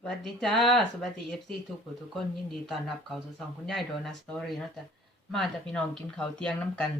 สวัสดีจ้าสวัสดีเอฟซีทุกผู้ทุกคนยินดีต้อนรับเข้าสู่ช่องคุณยายโดนัสตอรี่เนาะจ้ะมาจะพี่น้องกินข้าวเที่ยงน้ำกัน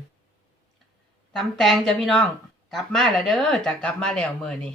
ตำแตงจ้ะพี่น้อง กลับมาแล้วเด้อจะกลับมาแล้วมื้อนี้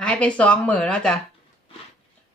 หายไปสองมื้อแล้วจ้ะ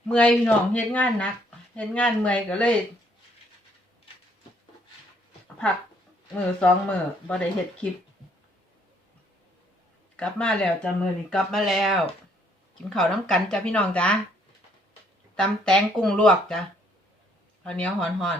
เมื่อยพี่น้องเฮ็ดงานหนักเฮ็ดงานเมื่อยก็เลยพักมือสองมือบ่ได้เฮ็ดคลิป กลับมาแล้วจ้ะมือนี้กลับมาแล้ว กินข้าวน้ำกันจ้ะพี่น้องจ้ะ ตำแตงกุ้งลวกจ้ะข้าวเหนียวหอนหอน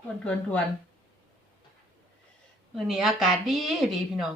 ทวนทวนทวนวันนี้อากาศดีดีพี่น้อง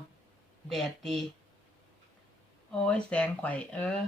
แดดดี โอ้ยแสงไข่เออ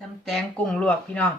ตำแตงกุ้งลวกพี่น้อง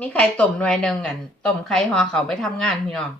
มีไข่ต้มหน่วยหนึ่งอันต้มไข่ห่อเขาไปทำงานพี่น้อง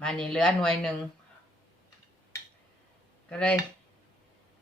มานี่เหลือหน่วยหนึ่งก็เลย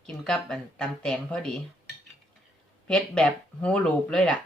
กินกับอันตำแตงพอดีเผ็ดแบบหูหลูบเลยล่ะ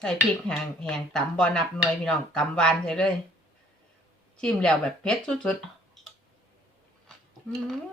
ใส่พริกแห้งแห้งตำบอนับหน่วยพี่น้องกำวานใส่เลย ชิมแล้วแบบเผ็ดสุดๆอื้อหือ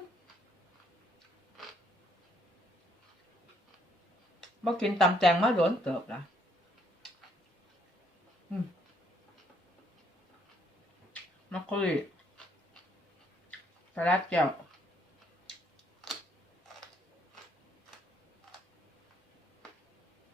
บ่กินตำแตงมาโดนเติบละมมักคุย สลัดแก้ว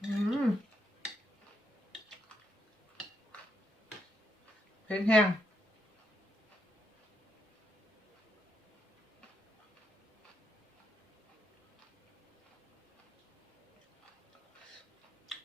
อืมเผ็ดแห้ง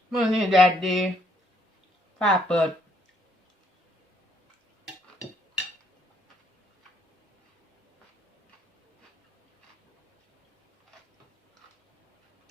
เมื่อนี้แดดดีฟ้าเปิด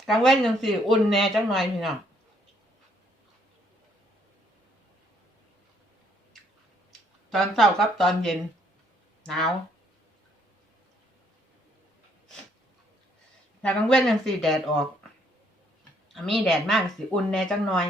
กลางเว้นยังสิอุ่นแน่จังหน่อยพี่น้องตอนเช้ากับตอนเย็น หนาวแต่กลางเว้นยังสิแดดออกมีแดดมากสิอุ่นแน่จังหน่อย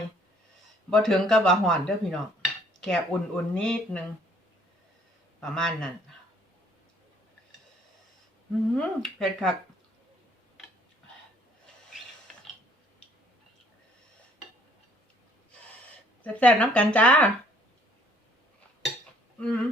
บ่ถึงกับว่าร้อนเด้อพี่น้องแค่อุ่นๆนิดนึงประมาณนั้น อืมเผ็ดคัก แซ่บๆน้ำกันจ้า อืม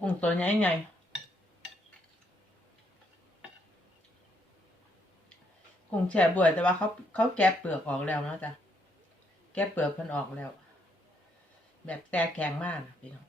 กุ้งตัวใหญ่ๆกุ้งแช่บวยแต่ว่าเขาเขาแกะเปลือกออกแล้วเนาะจ้ะแกะเปลือกมันออกแล้ว แบบแต่แข็งมากนะพี่น้อง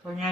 ตัวใหญ่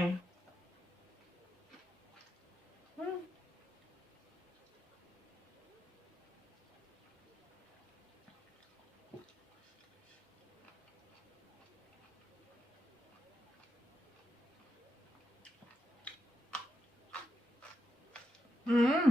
อืมอืม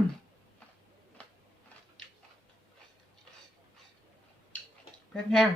เผ็ดแห้ง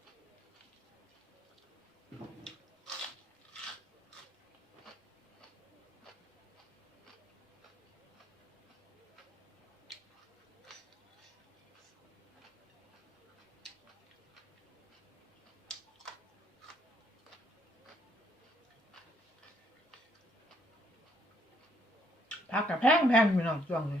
ผักกับแพงแพงพี่น้องช่วงนี้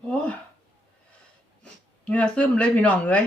โอ้เนื้อซึมเลยพี่น้องเลย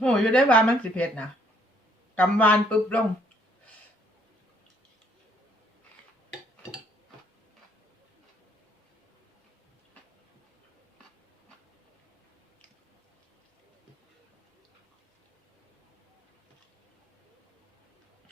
โหอยู่ได้ว่ามันสิเผ็ดนะกำวานปุ๊บลง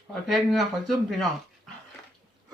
ขอเทศเงือขอซึมพี่น้อง เ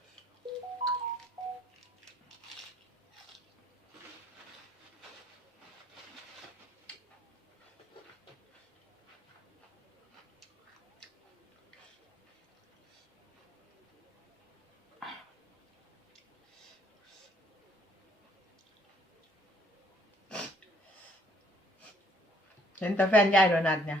ห็นแต่แฟนยายโดนัทเนี่ย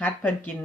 ฮัดเพิ่นกิน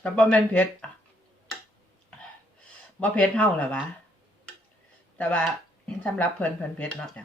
แต่บ่แม่นเผ็ดบ่เผ็ดเท่าหรอวะแต่ว่าสำหรับเพิ่นเพิ่นเผ็ดเนาะจ้ะ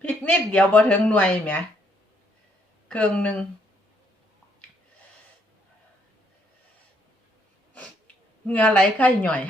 พริกนิดเดียวบ่ถึงหน่วยแหมเครื่องหนึ่ง เงื่อไหลไข้หน่อย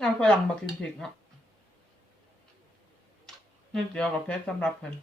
น้ำฝรั่งมากินผิดเนาะนี่เดียวกับเพชรสำหรับเพิ่น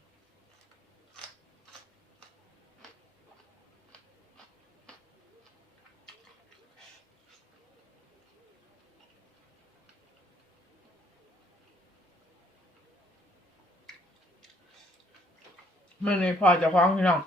มื่อนี้พอจะคล้องพี่น้อง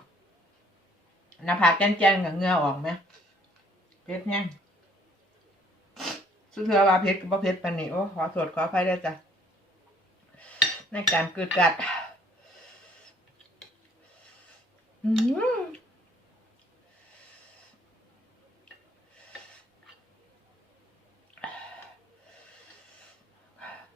หน้าผากแจ้งๆกับเหงื่อออกไหมเพชรเนี่ยสุดเทือว่าเพชรกับเพชรปานนี้โอ้ขอโทษขออภัยด้วยจ้ะในการเกิดกัดอืม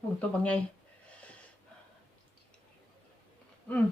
ปุ่งตัวบางไงอืม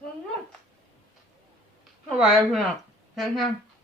อืมเข้า ไปเพื่อนแห้งๆ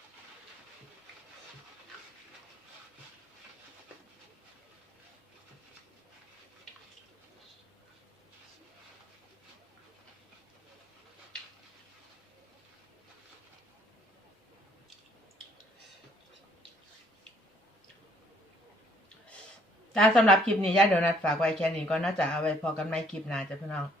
จ้าสำหรับคลิปนี้ย่าเดี๋ยวนัดฝากไว้แค่นี้ก็น่าจะเอาไว้พอกันไหมคลิปหน้าจ้ะพี่น้อง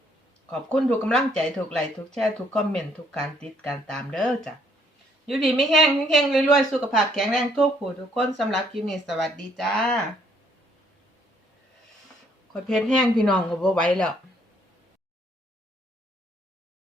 ขอบคุณทุกกำลังใจทุกไลค์ทุกแชร์ทุกคอมเมนต์ทุกการติดการตามเด้อจ้ะอยู่ดีไม่แห้งแห้งๆรวยๆสุขภาพแข็งแรงทุกผู้ทุกคนสำหรับคลิปนี้สวัสดีจ้าคอเพชรแห้งพี่น้องก็บ่ไหวแล้ว